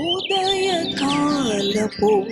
ఉదయకాలపు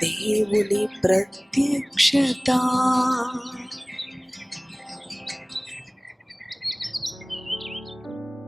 దేవుని ప్రత్యక్షత.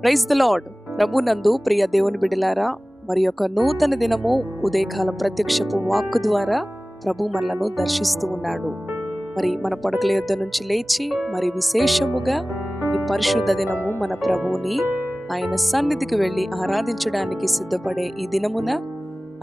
ప్రైజ్ ద లార్డ్ ప్రభు నందు ప్రియ దేవుని బిడలారా మరి యొక్క నూతన దినము ఉదయకాల ప్రత్యక్షపు వాక్కు ద్వారా ప్రభు మనలను దర్శిస్తూ ఉన్నాడు. మరి మన పడకల యుద్ధ నుంచి లేచి మరి విశేషముగా ఈ పరిశుద్ధ దినము మన ప్రభువుని ఆయన సన్నిధికి వెళ్ళి ఆరాధించడానికి సిద్ధపడే ఈ దినమున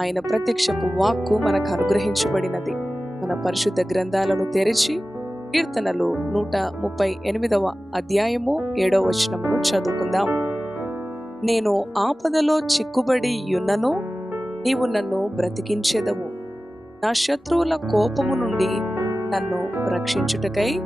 ఆయన ప్రత్యక్షపు వాక్కు మనకు అనుగ్రహించబడినది. మన పరిశుద్ధ గ్రంథాలను తెరిచి కీర్తనలు నూట ముప్పై ఎనిమిదవ అధ్యాయము ఏడవ వచనమును చదువుకుందాం. నేను ఆపదలో చిక్కుబడి యున్నను నీవు నన్ను బ్రతికించెదవు. నా శత్రువుల కోపము నుండి నన్ను రక్షించుటకై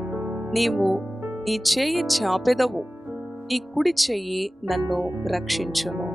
నీవు నీ చేయి చాపెదవు. నీ కుడి చెయ్యి నన్ను రక్షించును.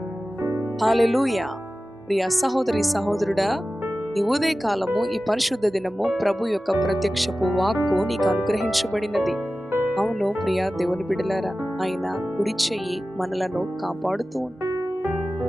హాలెలూయ ప్రియ సహోదరి సహోదరుడా ఈ ఉదయ కాలము ఈ పరిశుద్ధ దినము ప్రభు యొక్క ప్రత్యక్షపు వాక్కు నీకు అనుగ్రహించబడినది. అవును ప్రియ దేవుని బిడలారా ఆయన కుడి చెయ్యి మనలను కాపాడుతూ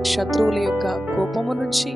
శత్రువుల యొక్క కోపము నుంచి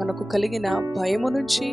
మనకు కలిగిన భయము నుంచి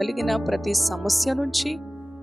కలిగిన ప్రతి సమస్య నుంచి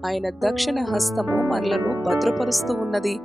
ఆయన దక్షిణ హస్తము మనలను భద్రపరుస్తూ ఉన్నది.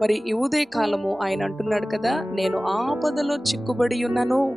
మరి ఈ ఉదయ కాలము ఆయన అంటున్నాడు కదా నేను ఆపదలో చిక్కుబడి ఉన్నాను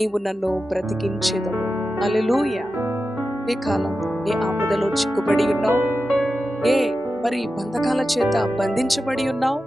నీవు నన్ను బ్రతికించేదము అలెలూయ ఏ కాలం ఏ ఆపదలో చిక్కుబడి ఉన్నావు. ఏ మరి బంధకాల చేత బంధించబడి ఉన్నావు?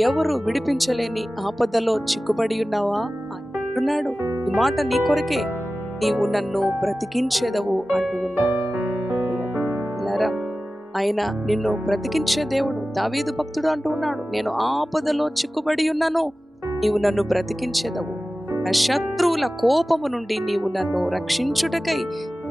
ఎవరు విడిపించలేని ఆపదలో చిక్కుబడి ఉన్నావా? అంటున్నాడు ఈ మాట నీ కొరకే నీవు నన్ను బ్రతికించేదవు అంటూ ఉన్నావు ఆయన నిన్ను బ్రతికించే దేవుడు దావీదు భక్తుడు అంటూ ఉన్నాడు. నేను ఆపదలో చిక్కుబడి ఉన్నాను నీవు నన్ను బ్రతికించేదవు. నా శత్రువుల కోపము నుండి నీవు నన్ను రక్షించుటకై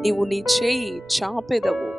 నీవు నీ చేయి చాపెదవు.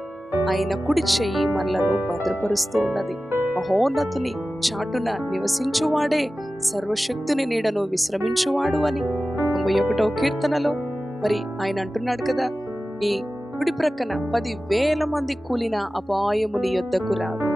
ఆయన కుడి చేయి మనలను భద్రపరుస్తూ ఉన్నది. మహోన్నతుని చాటున నివసించువాడే సర్వశక్తుని నీడను విశ్రమించువాడు అని. తొంభై ఒకటో కీర్తనలో మరి ఆయన అంటున్నాడు కదా నీ కుడి ప్రక్కన పది వేల మంది కూలిన అపాయము నీ యొద్దకు రాదు.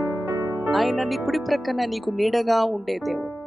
ఆయన నీ కుడి ప్రక్కన నీకు నీడగా ఉండే దేవుడు.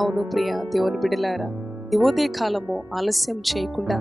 అవును ప్రియ దేవుని బిడలారా యువదే కాలము ఆలస్యం చేయకుండా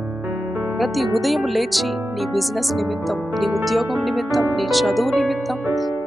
ప్రతి ఉదయం లేచి నీ బిజినెస్ నిమిత్తం నీ ఉద్యోగం నిమిత్తం నీ చదువు నిమిత్తం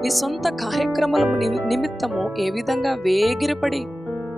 నీ సొంత కార్యక్రమాల నిమిత్తము ఏ విధంగా వేగిరపడి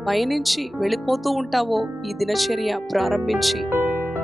పయనించి వెళ్ళిపోతూ ఉంటావో ఈ దినచర్య ప్రారంభించి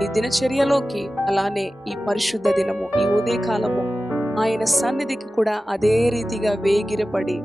ఈ దినచర్యలోకి అలానే ఈ పరిశుద్ధ దినము ఈ ఉదయకాలము ఆయన సన్నిధికి కూడా అదే రీతిగా వేగిరపడి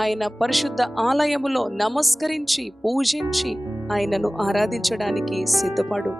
ఆయన పరిశుద్ధ ఆలయములో నమస్కరించి పూజించి ఆయనను ఆరాధించడానికి సిద్ధపడు.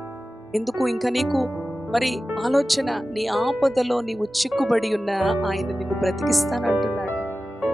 ఎందుకు? ఇంకా నీకు మరి ఆలోచన నీ ఆపదలో నీవు చిక్కుబడి ఉన్న ఆయన నిన్ను బ్రతికిస్తానంటున్నాడు.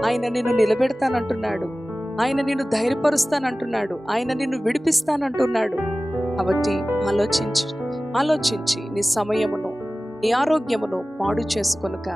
ఆయన నిన్ను నిలబెడతానంటున్నాడు. ఆయన నిన్ను ధైర్యపరుస్తానంటున్నాడు. ఆయన నిన్ను విడిపిస్తానంటున్నాడు. కాబట్టి ఆలోచించి. ఆలోచించి నీ సమయమును నీ ఆరోగ్యమును పాడు చేసుకొనుక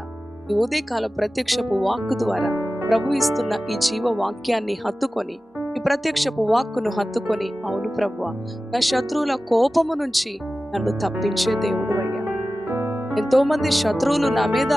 ఈ ఉదయకాల ప్రత్యక్షపు వాక్కు ద్వారా ప్రభు ఇస్తున్న ఈ జీవ వాక్యాన్ని హత్తుకొని ఈ ప్రత్యక్షపు వాక్కును హత్తుకొని అవును ప్రభు నా శత్రువుల కోపము నుంచి నన్ను తప్పించే దేవుడు అయ్యా. ఎంతోమంది శత్రువులు నా మీద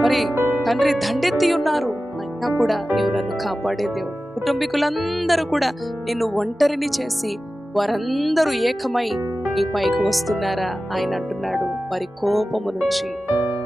మరి తండ్రి దండెత్తి ఉన్నారు అయినా కూడా నీవు నన్ను కాపాడే దేవుడు. కుటుంబీకులందరూ కూడా నిన్ను ఒంటరిని చేసి వారందరూ ఏకమై నీ పైకి వస్తున్నారా? ఆయన అంటున్నాడు. వారి కోపము నుంచి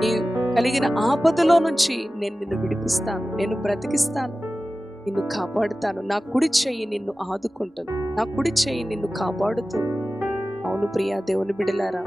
నీ కలిగిన ఆపదలో నుంచి నేను నిన్ను విడిపిస్తాను. నేను బ్రతికిస్తాను. నిన్ను కాపాడుతాను. నా కుడి చెయ్యి నిన్ను ఆదుకుంటుంది. నా కుడి చెయ్యి నిన్ను కాపాడుతుంది అవును ప్రియా దేవుని బిడలారా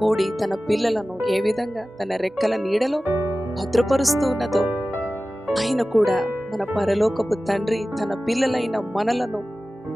కోడి తన పిల్లలను ఏ విధంగా తన రెక్కల నీడలో భద్రపరుస్తూ ఉన్నదో ఆయన కూడా మన పరలోకపు తండ్రి తన పిల్లలైన మనలను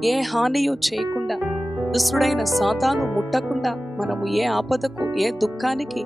ఏ హానియు చేయకుండా దుష్టుడైన సాతాను ముట్టకుండా మనము ఏ ఆపదకు ఏ దుఃఖానికి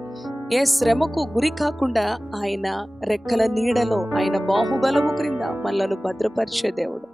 ఏ శ్రమకు గురి కాకుండా ఆయన రెక్కల నీడలో ఆయన బాహుబలము క్రింద మనలను భద్రపరిచే దేవుడు.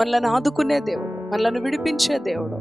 మనలను ఆదుకునే దేవుడు మనలను విడిపించే దేవుడు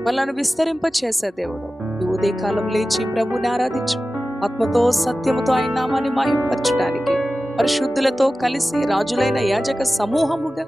మనలను విస్తరింప చేసే దేవుడు. ఈ ఉదయకాలం లేచి ప్రభుని ఆరాధించు. ఆత్మతో సత్యముతో ఆయన నామాన్ని మహింపరచడానికి పరిశుద్ధులతో కలిసి రాజులైన యాజక సమూహముగా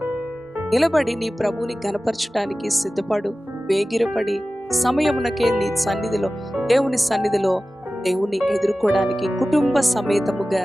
నిలబడి నీ ప్రభుని గనపరచడానికి సిద్ధపడు. వేగిరపడి సమయమునకే నీ సన్నిధిలో దేవుని సన్నిధిలో దేవుని ఎదుర్కోవడానికి కుటుంబ సమేతముగా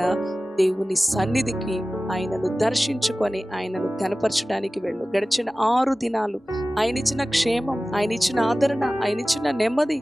దేవుని సన్నిధికి ఆయనను దర్శించుకొని ఆయనను కనపరచడానికి వెళ్ళు. గడిచిన ఆరు దినాలు ఆయన ఇచ్చిన క్షేమం ఆయన ఇచ్చిన ఆదరణ ఆయన ఇచ్చిన నెమ్మది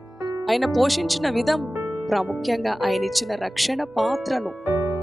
ఆయన పోషించిన విధం ప్రాముఖ్యంగా ఆయన ఇచ్చిన రక్షణ పాత్రను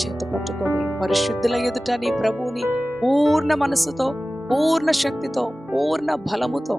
చేతపట్టుకొని పరిశుద్ధుల ఎదుట నీ ప్రభువుని పూర్ణ మనసుతో పూర్ణ శక్తితో పూర్ణ బలముతో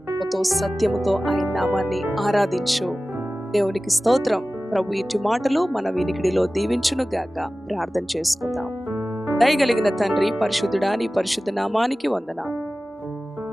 ఆత్మతో సత్యముతో ఆయన నామాన్ని ఆరాధించు. దేవునికి స్తోత్రం. ప్రభు ఇటు మాటలు మన వినికిడిలో దీవించునుగాక. ప్రార్థన చేసుకుందాం. దయగలిగిన తండ్రి పరిశుద్ధుడా నీ పరిశుద్ధ నామానికి వందన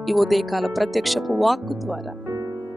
ఈ ఉదయకాల ప్రత్యక్షపు వాక్కు ద్వారా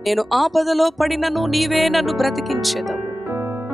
నేను ఆపదలో పడినను నీవే నన్ను బ్రతికించేదవు.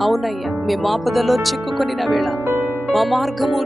అవునయ్యా మేము ఆపదలో చిక్కుకొనిన వేళ మా మార్గము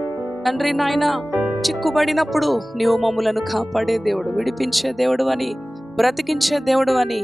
తండ్రి నాయన చిక్కుబడినప్పుడు నీవు మమ్ములను కాపాడే దేవుడు విడిపించే దేవుడు అని బ్రతికించే దేవుడు అని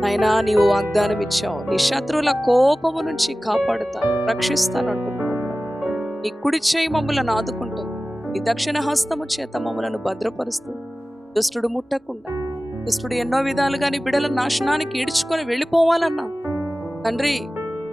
నాయనా నీవు వాగ్దానం ఇచ్చావు. నీ శత్రువుల కోపము నుంచి కాపాడుతాను రక్షిస్తానంటున్నావు నీ కుడి చేయి మమ్మలను ఆదుకుంటుంది నీ దక్షిణ హస్తము చేత మమ్మలను భద్రపరుస్తుంది దుష్టుడు ముట్టకుండా దుష్టుడు ఎన్నో విధాలుగా నీ బిడల నాశనానికి ఈడ్చుకొని వెళ్ళిపోవాలన్నా తండ్రి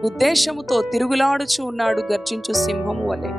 ఉద్దేశముతో తిరుగులాడుచు ఉన్నాడు గర్జించు సింహము వలె.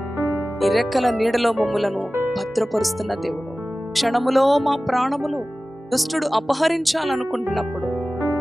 నీ రెక్కల నీడలో మమ్ములను భద్రపరుస్తున్న దేవుడు. క్షణములో మా ప్రాణములు దుష్టుడు అపహరించాలనుకుంటున్నప్పుడు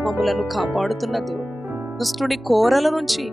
మమ్మలను కాపాడుతున్న దేవుడు. దుష్టుడి కోరల నుంచి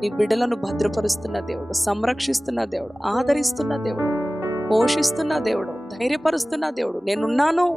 నీ బిడ్డలను భద్రపరుస్తున్న దేవుడు సంరక్షిస్తున్న దేవుడు ఆదరిస్తున్న దేవుడు పోషిస్తున్న దేవుడు ధైర్యపరుస్తున్న దేవుడు. నేనున్నాను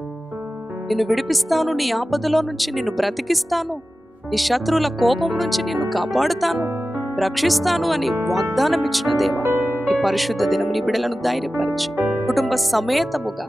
నిన్ను విడిపిస్తాను నీ ఆపదలో నుంచి నిన్ను బ్రతికిస్తాను నీ శత్రువుల కోపం నుంచి నిన్ను కాపాడుతాను రక్షిస్తాను అని వాగ్దానం ఇచ్చిన దేవ ఈ పరిశుద్ధ దినం నీ బిడలను ధైర్యపరచు. కుటుంబ సమేతముగా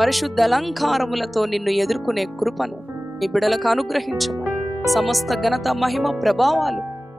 పరిశుద్ధ అలంకారములతో నిన్ను ఎదుర్కొనే కృపను నీ బిడలకు అనుగ్రహించమని సమస్త ఘనత మహిమ ప్రభావాలు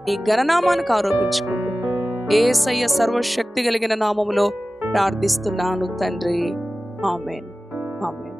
నీ గణనామానికి ఆరోపించుకుంటూ ఏసయ్య సర్వశక్తి కలిగిన నామములో ప్రార్థిస్తున్నాను తండ్రి. Amen. Amen.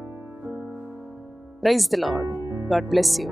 Praise the Lord. God bless you.